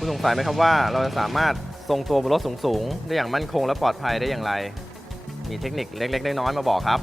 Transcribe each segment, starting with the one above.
คุณสงสัยไหมครับว่าเราจะสามารถทรงตัวบนรถสูงๆ ได้อย่างมั่นคงและปลอดภัยได้อย่างไร มีเทคนิคเล็ก ๆ น้อยๆมาบอกครับ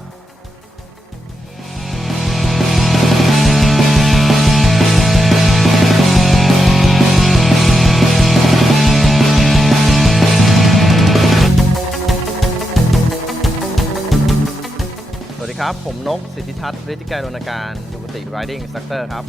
สวัสดีครับ ผมนกสิทธิทัศน์ฤทธิการดนการดูปติ Riding Instructor ครับ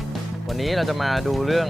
วันนี้เราจะมาดูเรื่อง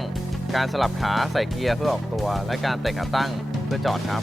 การสลับขาใส่เกียร์เพื่อออกตัว และการเตะขาตั้งเพื่อจอดครับ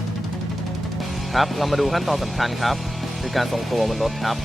ครับเรามาดูขั้นตอนสำคัญครับ คือการทรงตัวบนรถครับ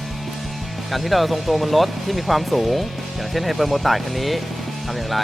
การที่เราทรงตัวบนรถที่มีความสูง อย่างเช่นไฮเปอร์โมตาคันนี้ทำอย่างไร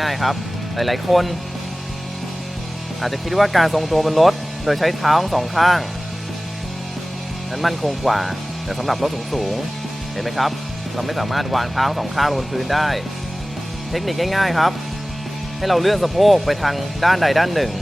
ง่ายๆครับ หลายๆคน อาจจะคิดว่าการทรงตัวบนรถโดยใช้เท้าสองข้าง นั้นมั่นคงกว่า แต่สำหรับรถสูงๆเห็นไหมครับ เราไม่สามารถวางเท้าสองข้างลงบนพื้นได้ เทคนิคง่ายๆครับ ให้เราเลื่อนสะโพกไปทางด้านใดด้านหนึ่ง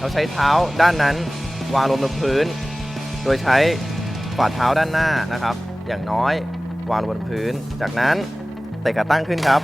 เราใช้เท้าด้านนั้นวางลงบนพื้น โดยใช้ฝ่าเท้าด้านหน้านะครับ อย่างน้อยวางลงบนพื้น จากนั้นเตะขาตั้งขึ้นครับ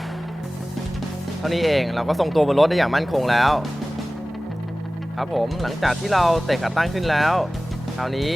เท่านี้เองเราก็ทรงตัวบนรถได้อย่างมั่นคงแล้ว ครับผมหลังจากที่เราเตะขาตั้งขึ้นแล้ว คราวนี้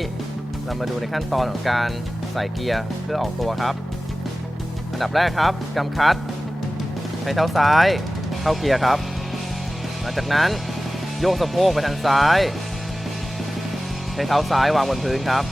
เรามาดูในขั้นตอนของการใส่เกียร์เพื่อออกตัวครับ อันดับแรกครับกำคัดใช้เท้าซ้ายเข้าเกียร์ครับ หลังจากนั้นโยกสะโพกไปทางซ้าย ใช้เท้าซ้ายวางบนพื้นครับ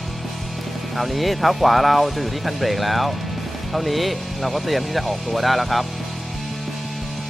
คราวนี้เท้าขวาเราจะอยู่ที่คันเบรกแล้ว เท่านี้เราก็เตรียมที่จะออกตัวได้แล้วครับ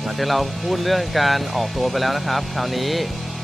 หลังจากเราพูดเรื่องการออกตัวไปแล้วนะครับ คราวนี้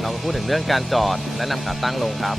เรามาพูดถึงเรื่องการจอดและนำขาตั้งลงครับ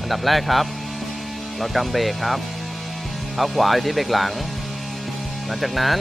อันดับแรกครับ เรากำเบรกครับเท้าขวาอยู่ที่เบรกหลัง หลังจากนั้น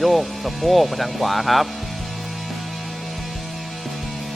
โยกสะโพกไปทางขวาครับ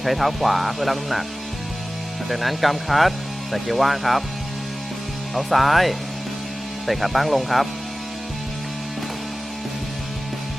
ช้เท้าขวาเพื่อรับน้ำหนักหลังจากนั้นกำคัดใส่เกียร์ว่างครับเท้าซ้ายเตะขาตั้งลงครับ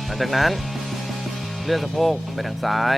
หลังจากนั้นเลื่อนสะโพกไปทางซ้าย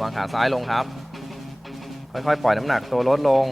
วางขาซ้ายลงครับ ค่อยๆ ปล่อยน้ำหนักตัวลดลง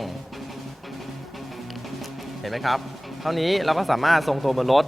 เห็นไหมครับ เท่านี้เราก็สามารถทรงตัวบนรถ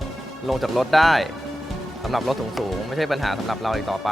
ลงจากรถได้สำหรับรถสูงๆ ไม่ใช่ปัญหาสำหรับเราอีกต่อไป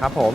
ครับผม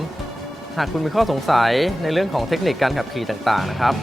หากคุณมีข้อสงสัยในเรื่องของเทคนิคการขับขี่ต่างๆนะครับ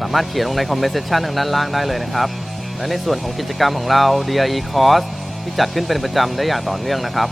สามารถเขียนลงในคอมเมนต์เซสชันทางด้านล่างได้เลยนะครับ และในส่วนของกิจกรรมของเรา DRE Course ที่จัดขึ้นเป็นประจำได้อย่างต่อเนื่องนะครับ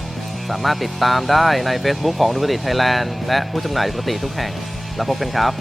สามารถติดตามได้ใน Facebook ของดูปติไทยแลนด์และผู้จำหน่ายดูปติทุกแห่ง แล้วพบกันครับ